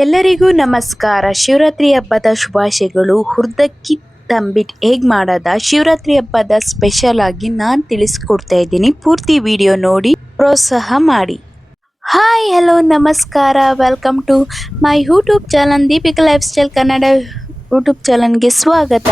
ಎಲ್ಲರಿಗೂ ನಮಸ್ಕಾರ. ಶಿವರಾತ್ರಿ ಹಬ್ಬದ ಶುಭಾಶಯಗಳು. ಹುರ್ದಕ್ಕಿ ತಂಬಿಟ್ ಹೇಗೆ ಮಾಡೋದ? ಶಿವರಾತ್ರಿ ಹಬ್ಬದ ಸ್ಪೆಷಲ್ ಆಗಿ ನಾನು ತಿಳಿಸ್ಕೊಡ್ತಾ ಇದ್ದೀನಿ. ಪೂರ್ತಿ ವಿಡಿಯೋ ನೋಡಿ, ಪ್ರೋತ್ಸಾಹ ಮಾಡಿ. ಹಾಯ್, ಹಲೋ, ನಮಸ್ಕಾರ. Welcome to my YouTube channel Deepika lifestyle Kannada YouTube ಚಾನಲ್ಗೆ ಸ್ವಾಗತ.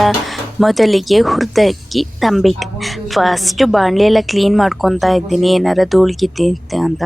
ಮೊದಲಿಗೆ ಹುರ್ದಕ್ಕಿ ತಂಬಿಟ್ಟು ಫಸ್ಟ್ ಬಾಣಲೆ ಎಲ್ಲ ಕ್ಲೀನ್ ಮಾಡ್ಕೊತಾ ಇದ್ದೀನಿ. ಏನಾರ ಧೂಳಿಗಿದ್ದಿತ್ತು ಅಂತ.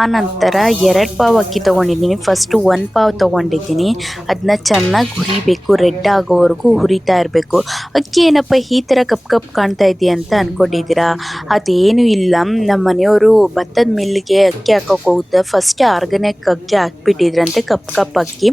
ಆನಂತರ ನಂತರ ಎರಡು ಪಾವ್ ಅಕ್ಕಿ ತೊಗೊಂಡಿದ್ದೀನಿ. ಫಸ್ಟು ಒಂದು ಪಾವ್ ತೊಗೊಂಡಿದ್ದೀನಿ. ಅದನ್ನ ಚೆನ್ನಾಗಿ ಹುರಿಬೇಕು. ರೆಡ್ ಆಗೋವರೆಗೂ ಹುರಿತಾ ಇರಬೇಕು. ಅಕ್ಕಿ ಏನಪ್ಪ, ಈ ಥರ ಕಪ್ ಕಪ್ ಕಾಣ್ತಾ ಇದೆಯಾ ಅಂತ ಅಂದ್ಕೊಂಡಿದ್ದೀರಾ ಅದೇನೂ ಇಲ್ಲ. ನಮ್ಮ ಮನೆಯವರು ಭತ್ತದ ಮಿಲ್ಲಿಗೆ ಅಕ್ಕಿ ಹಾಕೋಕೆ ಹೋಗುತ್ತೆ ಫಸ್ಟ್ ಆರ್ಗಾನಿಕ್ ಅಕ್ಕಿ ಹಾಕ್ಬಿಟ್ಟಿದ್ರಂತೆ, ಕಪ್ ಕಪ್ ಅಕ್ಕಿ.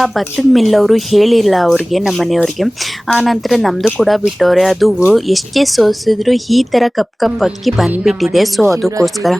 ಆ ಭತ್ತದ ಮಿಲ್ಲವರು ಹೇಳಿಲ್ಲ ಅವ್ರಿಗೆ ನಮ್ಮ ಮನೆಯವ್ರಿಗೆ. ಆನಂತರ ನಂತರ ನಮ್ಮದು ಕೂಡ ಬಿಟ್ಟವ್ರೆ. ಅದು ಎಷ್ಟೇ ಸೋಸಿದ್ರು ಈ ಥರ ಕಪ್ ಕಪ್ ಅಕ್ಕಿ ಬಂದ್ಬಿಟ್ಟಿದೆ. ಸೊ ಅದಕ್ಕೋಸ್ಕರ.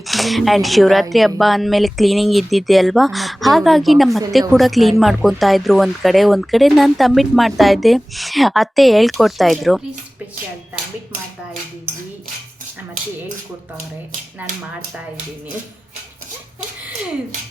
ಆ್ಯಂಡ್ ಶಿವರಾತ್ರಿ ಹಬ್ಬ ಅಂದಮೇಲೆ ಕ್ಲೀನಿಂಗ್ ಇದ್ದಿದ್ದೆ ಅಲ್ವಾ? ಹಾಗಾಗಿ ನಮ್ಮ ಅತ್ತೆ ಕೂಡ ಕ್ಲೀನ್ ಮಾಡ್ಕೊತಾ ಇದ್ರು ಒಂದು ಕಡೆ. ಒಂದು ಕಡೆ ನಾನು ತಂಬಿಟ್ ಮಾಡ್ತಾ ಇದ್ದೆ. ಅತ್ತೆ ಹೇಳ್ಕೊಡ್ತಾ ಇದ್ರು. ಮಾಡ್ತಾ ಅತ್ತೆ ಹೇಳ್ಕೊಡ್ತಾವ್ರೆ. ನಾನು ಮಾಡ್ತಾ ಇದ್ದೀನಿ.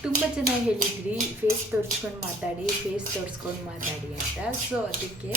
ತುಂಬ ಚೆನ್ನಾಗಿ ಹೇಳಿದ್ರಿ ಫೇಸ್ ತೋರಿಸ್ಕೊಂಡು ಮಾತಾಡಿ ಫೇಸ್ ತೋರಿಸ್ಕೊಂಡು ಮಾತಾಡಿ ಅಂತ. ಸೊ ಅದಕ್ಕೆ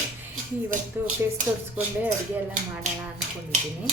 ಇವತ್ತು ಫೇಸ್ ತೋರಿಸ್ಕೊಂಡೇ, ಅಡುಗೆ ಎಲ್ಲ ಮಾಡೋಣ ಅಂದ್ಕೊಂಡಿದ್ದೀನಿ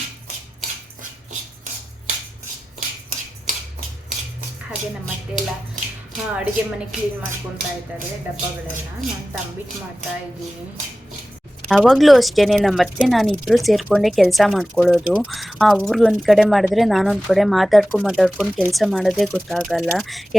ಹಾಗೆ ನಮ್ಮ ಎಲ್ಲ ಅಡುಗೆ ಮನೆ ಕ್ಲೀನ್ ಮಾಡ್ಕೊತಾ ಇದ್ದಾರೆ ಡಬ್ಬಗಳೆಲ್ಲ ನಾನು ತಂಬಿಟ್ಟು ಮಾಡ್ತಾ ಇದ್ದೀನಿ. ಅವಾಗಲೂ ಅಷ್ಟೇ ನಮ್ಮ ಅತ್ತೆ ನಾನು ಇಬ್ಬರು ಸೇರಿಕೊಂಡೇ ಕೆಲಸ ಮಾಡ್ಕೊಳ್ಳೋದು ಅವ್ರು ಒಂದು ಕಡೆ ಮಾಡಿದ್ರೆ ನಾನೊಂದು ಕಡೆ ಮಾತಾಡ್ಕೊಂಡು ಮಾತಾಡ್ಕೊಂಡು ಕೆಲಸ ಮಾಡೋದೇ ಗೊತ್ತಾಗಲ್ಲ.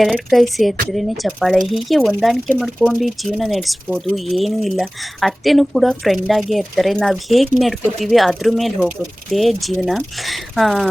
ಎರಡು ಕೈ ಸೇರಿದ್ರೇ ಚಪ್ಪಾಳೆ. ಹೀಗೆ ಹೊಂದಾಣಿಕೆ ಮಾಡ್ಕೊಂಡು ಜೀವನ ನಡೆಸ್ಬೋದು ಏನೂ ಇಲ್ಲ. ಅತ್ತೆನೂ ಕೂಡ ಫ್ರೆಂಡಾಗೇ ಇರ್ತಾರೆ. ನಾವು ಹೇಗೆ ನಡ್ಕೋತೀವಿ ಅದ್ರ ಮೇಲೆ ಹೋಗುತ್ತೆ ಜೀವನ.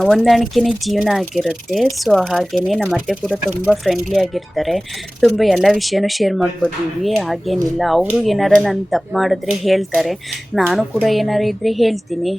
ಹೊಂದಾಣಿಕೆನೇ ಜೀವನ ಆಗಿರುತ್ತೆ. ಸೊ ಹಾಗೆಯೇ ನಮ್ಮ ಅತ್ತೆ ಕೂಡ ತುಂಬ ಫ್ರೆಂಡ್ಲಿ ಆಗಿರ್ತಾರೆ. ತುಂಬ ಎಲ್ಲ ವಿಷಯನೂ ಶೇರ್ ಮಾಡ್ಕೋತೀವಿ. ಹಾಗೇನಿಲ್ಲ. ಅವರು ಏನಾರ ನಾನು ತಪ್ಪು ಮಾಡಿದ್ರೆ ಹೇಳ್ತಾರೆ. ನಾನು ಕೂಡ ಏನಾರು ಇದ್ದರೆ ಹೇಳ್ತೀನಿ.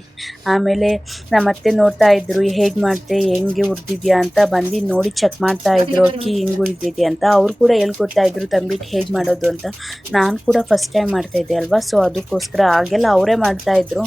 ಆಮೇಲೆ ನಮ್ಮ ಅತ್ತೆ ನೋಡ್ತಾ ಇದ್ರು ಹೇಗೆ ಮಾಡ್ತೆ? ಹೆಂಗೆ ಹುರ್ದಿದ್ಯಾ ಅಂತ ಬಂದು ನೋಡಿ ಚೆಕ್ ಮಾಡ್ತಾ ಇದ್ರು, ಅಕ್ಕಿ ಹಿಂಗೆ ಹುರಿದಿದೆ ಅಂತ. ಅವ್ರು ಕೂಡ ಹೇಳ್ಕೊಡ್ತಾ ಇದ್ರು, ತಂಬಿಟ್ಟು ಹೇಗೆ ಮಾಡೋದು? ಅಂತ. ನಾನು ಕೂಡ ಫಸ್ಟ್ ಟೈಮ್ ಮಾಡ್ತಾ ಇದ್ದೆ ಅಲ್ವಾ? ಸೊ ಅದಕ್ಕೋಸ್ಕರ ಆಗೆಲ್ಲ ಅವರೇ ಮಾಡ್ತಾ ಇದ್ರು.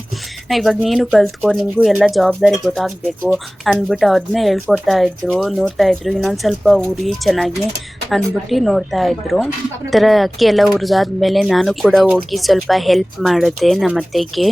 ಇವಾಗ ನೀನು ಕಲ್ತ್ಕೊ, ನಿಂಗೂ ಎಲ್ಲ ಜವಾಬ್ದಾರಿ ಗೊತ್ತಾಗಬೇಕು ಅಂದ್ಬಿಟ್ಟು ಅದನ್ನೇ ಹೇಳ್ಕೊಡ್ತಾ ಇದ್ರು, ನೋಡ್ತಾ ಇದ್ರು. ಇನ್ನೊಂದು ಸ್ವಲ್ಪ ಉರಿ, ಚೆನ್ನಾಗಿ ಅಂದ್ಬಿಟ್ಟು ನೋಡ್ತಾ ಇದ್ರು. ಈ ಥರ ಅಕ್ಕಿ ಎಲ್ಲ ಉರಿದಾದ್ಮೇಲೆ ನಾನು ಕೂಡ ಹೋಗಿ ಸ್ವಲ್ಪ ಹೆಲ್ಪ್ ಮಾಡಿದೆ. ನಮ್ಮ ಅತ್ತೆಗೆ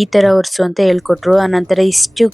ಈ ಥರ ಒರೆಸು ಅಂತ ಹೇಳ್ಕೊಟ್ರು. ಆನಂತರ ಇಷ್ಟು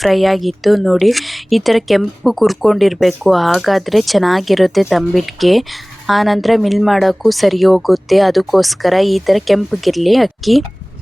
ಫ್ರೈ ಆಗಿತ್ತು ನೋಡಿ. ಈ ಥರ ಕೆಂಪು ಕುರ್ಕೊಂಡಿರಬೇಕು, ಹಾಗಾದರೆ ಚೆನ್ನಾಗಿರುತ್ತೆ ತಂಬಿಟ್ಟಿಗೆ ಆನಂತರ ಮಿಲ್ ಮಾಡೋಕ್ಕೂ ಸರಿ ಹೋಗುತ್ತೆ. ಅದಕ್ಕೋಸ್ಕರ ಈ ಥರ ಕೆಂಪಗಿರಲಿ ಅಕ್ಕಿ.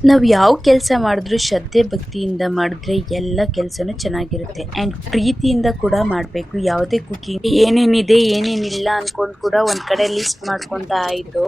ನಾವು ಯಾವ ಕೆಲಸ ಮಾಡಿದ್ರು ಶ್ರದ್ಧೆ ಭಕ್ತಿಯಿಂದ ಮಾಡಿದ್ರೆ ಎಲ್ಲ ಕೆಲಸನೂ ಚೆನ್ನಾಗಿರುತ್ತೆ. ಆ್ಯಂಡ್ ಪ್ರೀತಿಯಿಂದ ಕೂಡ ಮಾಡಬೇಕು. ಯಾವುದೇ ಕುಕಿಂಗ್ ಏನೇನಿದೆ, ಏನೇನಿಲ್ಲ ಅಂದ್ಕೊಂಡು ಕೂಡ ಒಂದು ಕಡೆ ಲಿಸ್ಟ್ ಮಾಡ್ಕೊತಾ ಆಯಿತು.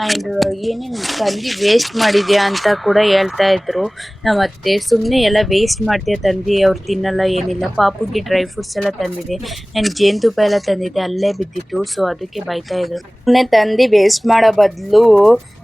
ಆ್ಯಂಡ್ ಏನೇನು ತಂದು ವೇಸ್ಟ್ ಮಾಡಿದ್ಯಾ ಅಂತ ಕೂಡ ಹೇಳ್ತಾ ಇದ್ರು. ನಮ್ಮ ಅತ್ತೆ ಸುಮ್ಮನೆ ಎಲ್ಲ ವೇಸ್ಟ್ ಮಾಡ್ತೀಯ ತಂದು, ಅವ್ರು ತಿನ್ನಲ್ಲ, ಏನಿಲ್ಲ. ಪಾಪುಗೆ ಡ್ರೈ ಫ್ರೂಟ್ಸ್ ಎಲ್ಲ ತಂದಿದೆ. ಆ್ಯಂಡ್ ಜೇನುತುಪ್ಪ ಎಲ್ಲ ತಂದಿದೆ, ಅಲ್ಲೇ ಬಿದ್ದಿತ್ತು. ಸೊ ಅದಕ್ಕೆ ಬೈತಾ ಇದ್ರು. ಸುಮ್ಮನೆ ತಂದು ವೇಸ್ಟ್ ಮಾಡೋ ಬದಲು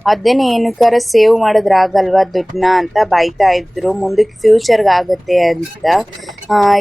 ಅದನ್ನೇ ಏನಕ್ಕಾರ ಸೇವ್ ಮಾಡಿದ್ರೆ ಆಗಲ್ವಾ ದುಡ್ಡನ್ನ ಅಂತ ಬೈತಾ ಇದ್ರು. ಮುಂದಕ್ಕೆ ಫ್ಯೂಚರ್ಗೆ ಆಗುತ್ತೆ ಅಂತ.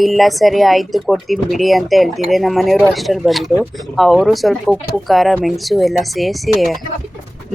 ಇಲ್ಲ ಸರಿ, ಆಯಿತು, ಕೊಡ್ತೀನಿ ಬಿಡಿ ಅಂತ ಹೇಳ್ತಿದ್ದೆ. ನಮ್ಮ ಮನೆಯವರು ಅಷ್ಟರಲ್ಲಿ ಬಂದರು. ಅವರು ಸ್ವಲ್ಪ ಉಪ್ಪು, ಖಾರ, ಮೆಣಸು ಎಲ್ಲ ಸೇರಿಸಿ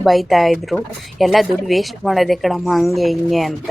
ಬೈತಾ ಇದ್ರು. ಎಲ್ಲ ದುಡ್ಡು ವೇಸ್ಟ್ ಮಾಡೋದೆ ಕಣಮ್ಮ, ಹಂಗೆ ಹಿಂಗೆ ಅಂತ.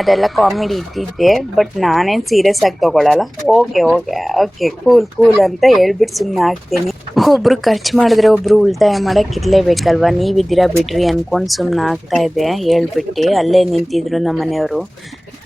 ಅದೆಲ್ಲ ಕಾಮಿಡಿ ಇದ್ದಿದ್ದೆ ಬಟ್ ನಾನೇನು ಸೀರಿಯಸ್ ಆಗಿ ತಗೊಳಲ್ಲ. Okay okay okay cool cool ಅಂತ ಹೇಳ್ಬಿಟ್ಟು ಸುಮ್ಮನೆ ಹಾಕ್ತೀನಿ ಒಬ್ರು ಖರ್ಚು ಮಾಡಿದ್ರೆ ಒಬ್ರು ಉಳಿತಾಯ ಮಾಡಕ್ಕೆ ಇರಲೇಬೇಕಲ್ವಾ? ನೀವಿದ್ದೀರಾ ಬಿಡ್ರಿ ಅನ್ಕೊಂಡು ಸುಮ್ಮನೆ ಆಗ್ತಾ ಇದೆ ಹೇಳ್ಬಿಟ್ಟು ಅಲ್ಲೇ ನಿಂತಿದ್ರು ನಮ್ಮ ಮನೆಯವರು.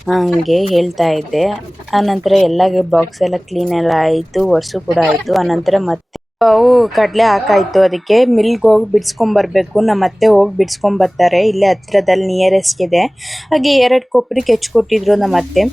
ಹಂಗೆ ಹೇಳ್ತಾ ಇದ್ದೆ. ಆನಂತರ ಎಲ್ಲ ಬಾಕ್ಸ್ ಎಲ್ಲ ಕ್ಲೀನ್ ಎಲ್ಲ ಆಯಿತು, ವರ್ಷ ಕೂಡ ಆಯಿತು. ಆನಂತರ ಮತ್ತೆ ಅವು ಕಡಲೆ ಹಾಕಾಯ್ತು. ಅದಕ್ಕೆ ಮಿಲ್ಗೆ ಹೋಗಿ ಬಿಡ್ಸ್ಕೊಂಡ್ ಬರ್ಬೇಕು. ನಮ್ಮ ಅತ್ತೆ ಹೋಗಿ ಬಿಡ್ಸ್ಕೊಂಡ್ ಬರ್ತಾರೆ. ಇಲ್ಲೇ ಹತ್ರದಲ್ಲಿ ನಿಯರೆಸ್ಟ್ ಇದೆ. ಹಾಗೆ ಎರಡು ಕೊಬ್ಬರಿ ಕೊಟ್ಟಿದ್ರು ನಮ್ಮ ಅತ್ತೆ.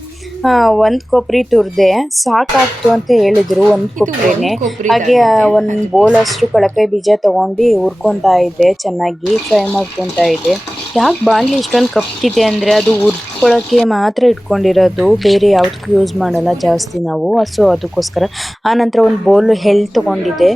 ಒಂದು ಒಂದ್ ಕೊಬ್ಬರಿ ತುರ್ದೆ ಸಾಕಾಗ್ತು ಅಂತ ಹೇಳಿದ್ರು ಒಂದ್ ಕೊಬ್ಬರಿನೇ. ಹಾಗೆ ಒಂದ್ ಬೌಲ್ ಅಷ್ಟು ಕಳಪೆ ಬೀಜ ತಗೊಂಡು ಹುರ್ಕೊಂತಾ ಇದ್ದೆ. ಚೆನ್ನಾಗಿ ಫ್ರೈ ಮಾಡ್ಕೊಂತಾ ಇದ್ದೆ. ಯಾಕೆ ಬಾಣಲಿ ಇಷ್ಟೊಂದು ಕಪ್ಪಿದೆ ಅಂದರೆ ಅದು ಉರ್ಕೊಳ್ಳೋಕ್ಕೆ ಮಾತ್ರ ಇಟ್ಕೊಂಡಿರೋದು? ಬೇರೆ ಯಾವುದಕ್ಕೂ ಯೂಸ್ ಮಾಡಲ್ಲ ಜಾಸ್ತಿ ನಾವು. ಸೊ ಅದಕ್ಕೋಸ್ಕರ ಆನಂತರ ಒಂದು ಬೌಲ್ ಹೆಲ್ ತೊಗೊಂಡಿದ್ದೆ.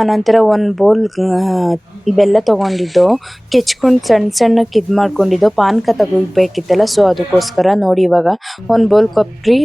ಆನಂತರ ಒಂದು ಬೌಲ್ ಬೆಲ್ಲ ತಗೊಂಡಿದ್ದು. ಕೆಚ್ಕೊಂಡು ಸಣ್ಣ ಸಣ್ಣಕ್ಕೆ ಇದು ಮಾಡ್ಕೊಂಡಿದ್ದು. ಪಾನಕ ತಗೋಬೇಕಿತ್ತಲ್ಲ ಸೊ ಅದಕ್ಕೋಸ್ಕರ ನೋಡಿ ಇವಾಗ ಒಂದು ಬೌಲ್ ಕೊಬ್ಬರಿ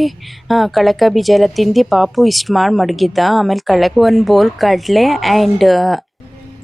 ಕಳಕ ಬೀಜ ಎಲ್ಲ ತಿಂದು ಪಾಪು ಇಷ್ಟು ಮಾಡಿ ಮಡಗಿದ್ದ. ಆಮೇಲೆ ಕಳಕ ಒಂದು ಬೌಲ್ ಕಡಲೆ ಆ್ಯಂಡ್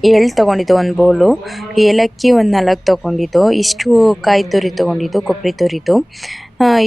ಎಳ್ಳು ತಗೊಂಡಿದ್ದು ಒಂದು ಬೌಲು ಏಲಕ್ಕಿ ಒಂದು ನಾಲ್ಕು ತಗೊಂಡಿದ್ದು, ಇಷ್ಟು ಕಾಯಿ ತುರಿ ತಗೊಂಡಿದ್ದು ಕೊಬ್ಬರಿ ತುರಿದು.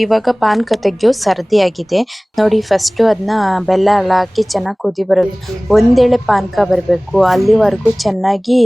ಇವಾಗ ಪಾನ್ಕ ತೆಗಿಯೋ ಸರ್ದಿ ಆಗಿದೆ. ನೋಡಿ ಫಸ್ಟ್ ಅದನ್ನ ಬೆಲ್ಲ ಎಲ್ಲ ಹಾಕಿ ಚೆನ್ನಾಗಿ ಕುದಿ ಬರಬೇಕು ಒಂದೇಳೆ ಪಾನಕ ಬರಬೇಕು. ಅಲ್ಲಿವರೆಗೂ ಚೆನ್ನಾಗಿ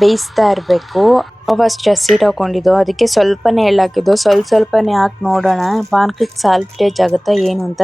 ಬೇಯಿಸ್ತಾ ಇರಬೇಕು. ಫಸ್ಟ್ ಹಸಿಟ್ ಹಾಕೊಂಡಿದ್ದು. ಅದಕ್ಕೆ ಸ್ವಲ್ಪನೇ ಎಳ್ಳು ಹಾಕಿದ್ದು. ಸ್ವಲ್ಪ ಸ್ವಲ್ಪನೇ ಹಾಕಿ ನೋಡೋಣ. ಪಾನ್ಕಕ್ಕೆ ಸಾಲ್ಟೇಜ್ ಆಗುತ್ತಾ ಏನು ಅಂತ.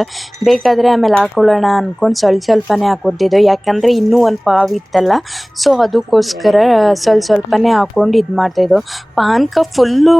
ಬೇಕಾದರೆ ಆಮೇಲೆ ಹಾಕೊಳ್ಳೋಣ ಅಂದ್ಕೊಂಡು ಸ್ವಲ್ಪ ಸ್ವಲ್ಪನೇ ಹಾಕೊಂಡಿದ್ದು ಯಾಕಂದರೆ ಇನ್ನೂ ಒಂದು ಪಾವು ಇತ್ತಲ್ಲ. ಸೊ ಅದಕ್ಕೋಸ್ಕರ ಸ್ವಲ್ಪ ಸ್ವಲ್ಪನೇ ಹಾಕೊಂಡು ಇದು ಮಾಡ್ತಾಯಿದ್ದು ಪಾನ್ಕ ಫುಲ್ಲು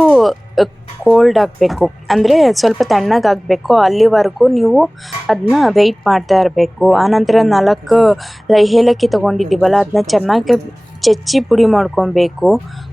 ಕೋಲ್ಡ್ ಆಗಬೇಕು. ಅಂದರೆ ಸ್ವಲ್ಪ ತಣ್ಣಗೆ ಆಗಬೇಕು. ಅಲ್ಲಿವರೆಗೂ ನೀವು ಅದನ್ನ ವೆಯ್ಟ್ ಮಾಡ್ತಾ ಇರಬೇಕು. ಆನಂತರ ನಾಲ್ಕು, ಏಲಕ್ಕಿ ತೊಗೊಂಡಿದ್ದೀವಲ್ಲ ಅದನ್ನ ಚೆನ್ನಾಗಿ ಚಚ್ಚಿ ಪುಡಿ ಮಾಡ್ಕೊಬೇಕು.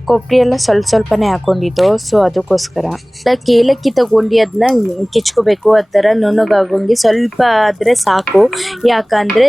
ಕೊಬ್ಬರಿ ಎಲ್ಲ ಸ್ವಲ್ಪ ಸ್ವಲ್ಪನೇ ಹಾಕೊಂಡಿದ್ದು ಸೊ ಅದಕ್ಕೋಸ್ಕರ. ಅದಕ್ಕೆ ಏಲಕ್ಕಿ ತಗೊಂಡು ಅದನ್ನ ಕಿಚ್ಕೋಬೇಕು, ಆ ಥರ ನುಣ್ಣಗಾಗೋಂಗೆ ಸ್ವಲ್ಪ ಆದರೆ ಸಾಕು. ಯಾಕಂದರೆ,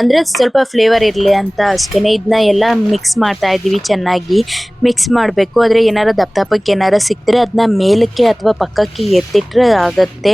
ಅಂದರೆ ಸ್ವಲ್ಪ ಫ್ಲೇವರ್ ಇರಲಿ ಅಂತ ಅಷ್ಟೇ ಇದನ್ನ ಎಲ್ಲ ಮಿಕ್ಸ್ ಮಾಡ್ತಾ ಇದ್ದೀವಿ ಚೆನ್ನಾಗಿ. ಮಿಕ್ಸ್ ಮಾಡಬೇಕು, ಆದರೆ ಏನಾರು ದಪ್ಪ ದಪ್ಪಕ್ಕೆ ಏನಾರು ಸಿಕ್ಕಿದ್ರೆ ಅದನ್ನ ಮೇಲಕ್ಕೆ ಅಥವಾ ಪಕ್ಕಕ್ಕೆ ಎತ್ತಿಟ್ರೆ ಆಗುತ್ತೆ.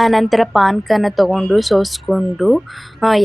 ಆ ನಂತರ ಪಾನ್ಕನ ತಗೊಂಡು ಸೋಸ್ಕೊಂಡು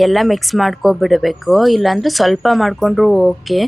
ಎಲ್ಲ ಮಿಕ್ಸ್ ಮಾಡ್ಕೊಬಿಡಬೇಕು. ಇಲ್ಲಾಂದ್ರೆ ಸ್ವಲ್ಪ ಮಾಡಿಕೊಂಡ್ರು ಓಕೆ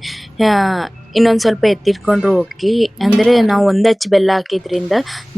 ಇನ್ನೊಂದು ಸ್ವಲ್ಪ ಎತ್ತಿಟ್ಕೊಂಡ್ರು ಓಕೆ ಅಂದರೆ ನಾವು ಒಂದು ಅಚ್ಚು ಬೆಲ್ಲ ಹಾಕಿದ್ರಿಂದ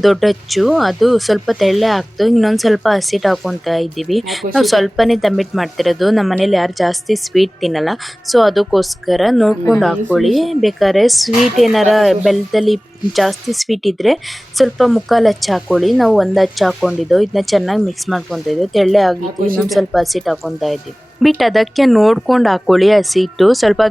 ದೊಡ್ಡ ಅಚ್ಚು ಅದು ಸ್ವಲ್ಪ ತೆಳ್ಳೆ ಆಗ್ತು. ಇನ್ನೊಂದು ಸ್ವಲ್ಪ ಹಸಿಟ್ಟು ಹಾಕೊತಾ ಇದ್ದೀವಿ. ನಾವು ಸ್ವಲ್ಪನೇ ತಂಬಿಟ್ಟು ಮಾಡ್ತಿರೋದು. ನಮ್ಮ ಮನೇಲಿ ಯಾರು ಜಾಸ್ತಿ ಸ್ವೀಟ್ ತಿನ್ನಲ್ಲ. ಸೊ ಅದಕ್ಕೋಸ್ಕರ ನೋಡ್ಕೊಂಡು ಹಾಕೊಳ್ಳಿ. ಬೇಕಾದ್ರೆ ಸ್ವೀಟ್ ಏನಾರ ಬೆಲ್ಲದಲ್ಲಿ ಜಾಸ್ತಿ ಸ್ವೀಟ್ ಇದ್ರೆ ಸ್ವಲ್ಪ ಮುಕ್ಕಾಲು ಹಚ್ಚು ಹಾಕೊಳ್ಳಿ. ನಾವು ಒಂದು ಹಚ್ಚು ಹಾಕೊಂಡಿದ್ದೋ ಇದನ್ನ ಚೆನ್ನಾಗಿ ಮಿಕ್ಸ್ ಮಾಡ್ಕೊಂತ ಇದ್ದೀವಿ ತೆಳ್ಳೆ ಆಗಿತ್ತು ಇನ್ನೊಂದು ಸ್ವಲ್ಪ ಹಸಿಟ್ಟು ಹಾಕೊತಾ ಇದ್ದೀವಿ. ಬಿಟ್ ಅದಕ್ಕೆ ನೋಡ್ಕೊಂಡು ಹಾಕೊಳ್ಳಿ ಹಸಿಟ್ಟು ಸ್ವಲ್ಪ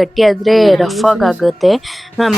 ಗಟ್ಟಿ ಆದ್ರೆ ರಫ್ ಆಗುತ್ತೆ.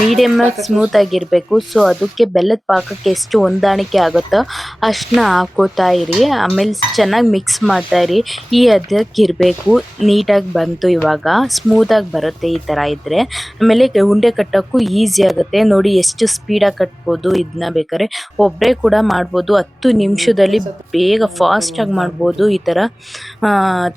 ಮೀಡಿಯಮ್ ಸ್ಮೂತ್ ಆಗಿರಬೇಕು. ಸೊ ಅದಕ್ಕೆ ಬೆಲ್ಲದ ಪಾಕಕ್ಕೆ ಎಷ್ಟು ಹೊಂದಾಣಿಕೆ ಆಗುತ್ತೋ ಅಷ್ಟನ್ನ ಹಾಕೋತಾ ಇರಿ. ಆಮೇಲೆ ಚೆನ್ನಾಗಿ ಮಿಕ್ಸ್ ಮಾಡ್ತಾ ಇರಿ. ಈ ಅದಕ್ಕೆ ಇರಬೇಕು. ನೀಟಾಗಿ ಬಂತು ಇವಾಗ. ಸ್ಮೂತಾಗಿ ಬರುತ್ತೆ ಈ ಥರ ಇದ್ರೆ. ಆಮೇಲೆ ಉಂಡೆ ಕಟ್ಟೋಕ್ಕೂ ಈಸಿ ಆಗುತ್ತೆ. ನೋಡಿ ಎಷ್ಟು ಸ್ಪೀಡಾಗಿ ಕಟ್ಬೋದು ಇದನ್ನ ಬೇಕಾದ್ರೆ. ಒಬ್ಬರೇ ಕೂಡ ಮಾಡ್ಬೋದು. ಹತ್ತು ನಿಮಿಷದಲ್ಲಿ ಬೇಗ ಫಾಸ್ಟಾಗಿ ಮಾಡ್ಬೋದು ಈ ಥರ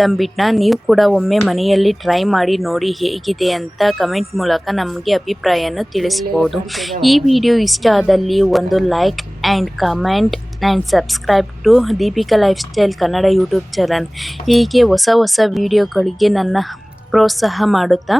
ತಂಬಿಟ್ನ. ತಂಬಿಟ್ಟನ್ನ ನೀವು ಕೂಡ ಒಮ್ಮೆ ಮನೆಯಲ್ಲಿ ಟ್ರೈ ಮಾಡಿ ನೋಡಿ ಹೇಗಿದೆ ಅಂತ ಕಮೆಂಟ್ ಮೂಲಕ ನಮಗೆ ಅಭಿಪ್ರಾಯವನ್ನು ತಿಳಿಸ್ಬೋದು. ಈ ವಿಡಿಯೋ ಇಷ್ಟ ಆದಲ್ಲಿ ಒಂದು like and comment and subscribe to Deepika lifestyle Kannada YouTube channel ಹೀಗೆ ಹೊಸ ಹೊಸ ವಿಡಿಯೋಗಳಿಗೆ ನನ್ನ ಪ್ರೋತ್ಸಾಹ ಮಾಡುತ್ತಾ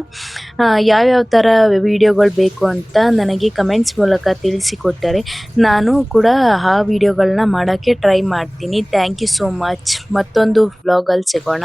ಯಾವ್ಯಾವ ಥರ ವಿಡಿಯೋಗಳು ಬೇಕು ಅಂತ ನನಗೆ ಕಮೆಂಟ್ಸ್ ಮೂಲಕ ತಿಳಿಸಿಕೊಟ್ಟರೆ ನಾನು ಕೂಡ ಆ ವಿಡಿಯೋಗಳನ್ನ ಮಾಡೋಕ್ಕೆ ಟ್ರೈ ಮಾಡ್ತೀನಿ. Thank you so much. ಮತ್ತೊಂದು ವ್ಲಾಗಲ್ಲಿ ಸಿಗೋಣ.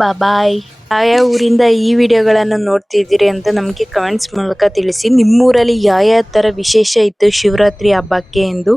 ಬಾ ಬಾಯ್. ಯಾವ ಊರಿಂದ ಈ ವಿಡಿಯೋಗಳನ್ನು ನೋಡ್ತಿದ್ದೀರಿ ಅಂತ ನಮಗೆ ಕಮೆಂಟ್ಸ್ ಮೂಲಕ ತಿಳಿಸಿ. ನಿಮ್ಮೂರಲ್ಲಿ ಯಾವ ಥರ ವಿಶೇಷ ಇತ್ತು ಶಿವರಾತ್ರಿ ಹಬ್ಬಕ್ಕೆ ಎಂದು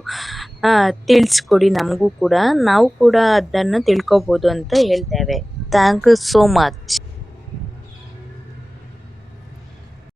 ತಿಳಿಸ್ಕೊಡಿ ನಮಗೂ ಕೂಡ. ನಾವು ಕೂಡ ಅದನ್ನು ತಿಳ್ಕೊಬೋದು ಅಂತ ಹೇಳ್ತೇವೆ. Thank you so much.